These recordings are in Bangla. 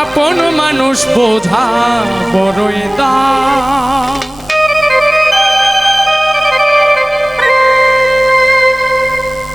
আপন মানুষ বোঝা বড়ই দা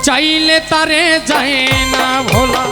চাইলে তারে যায় না ভোলা,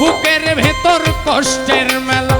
বুকের ভেতর কষ্টের মেলা।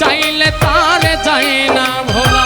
চাইলে তারে যায় না ভোলা,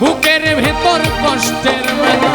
বুকের ভেতর কষ্টের মেলা।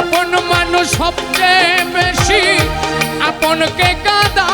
আপন মানুষ সবচেয়ে বেশি, আপনকে কাদা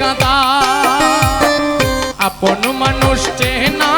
কাদা? আপন মানুষ চেনা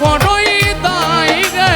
বড়ই দায় রে।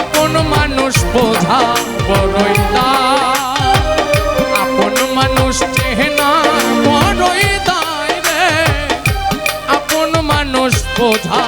আপন মানুষ বোঝা বড়ই দা আপন মানুষ চেনা বড়ই দায় রে। আপন মানুষ বোঝা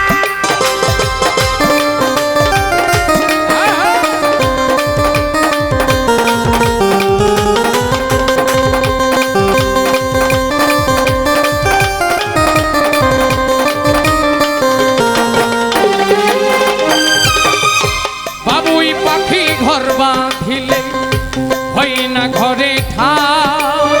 হই না ঘরে ঠাই।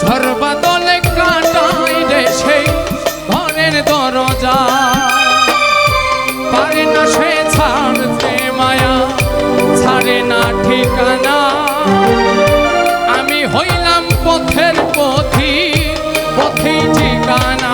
ঝড় বাদলে কাটাই রে ঘরের দরজা। পারে না সে ছাড়তে মায়া, ছাড়ে না ঠিকানা। আমি হইলাম পথের পথি পথি ঠিকানা।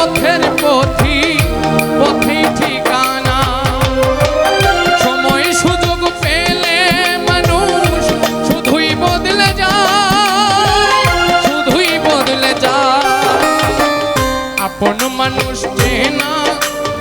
পথের পথি পথি ঠিকানা। সময় সুযোগ পেলে মানুষ শুধুই বদলে যায়, শুধুই বদলে যায়। আপন মানুষ চেনা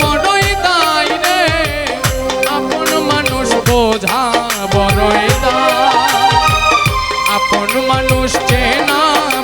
বড়ই দায় রে, আপন মানুষ বোঝা বড়ই দায়। আপন মানুষ চেনা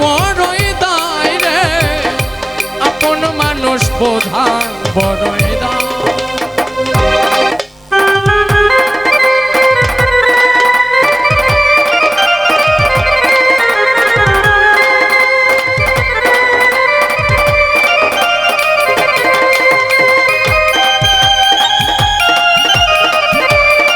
বড়ই দায় রে, আপন মানুষ বোঝা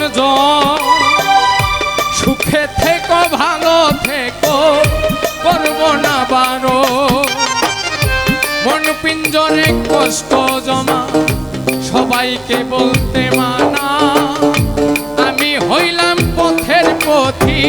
আপন সুখে থেকো, ভালো থেকো, করব না বারো। মন পিঞ্জরে কষ্ট জমা, সবাইকে বলতে মানা। আমি হইলাম পথের পথি,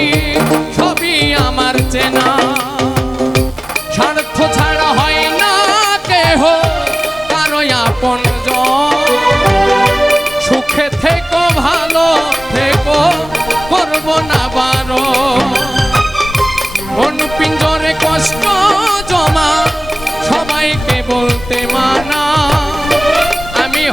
সবই আমার চেনা।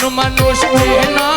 আপন মানুষ না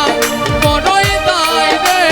বড়ই দায় রে।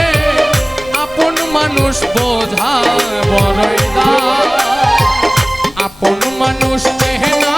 আপন মানুষ বোঝা বড়ই দায়। আপন মানুষ না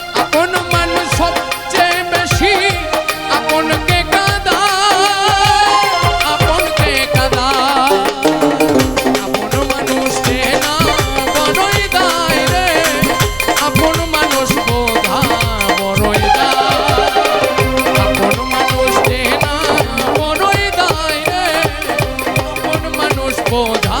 বোঝা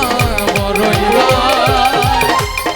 বড়ই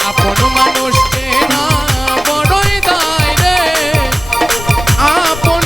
আপন মানুষ চেনা বড়ই দায় রে। আপন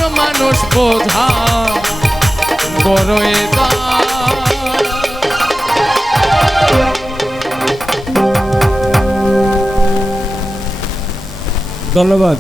ধন্যবাদ।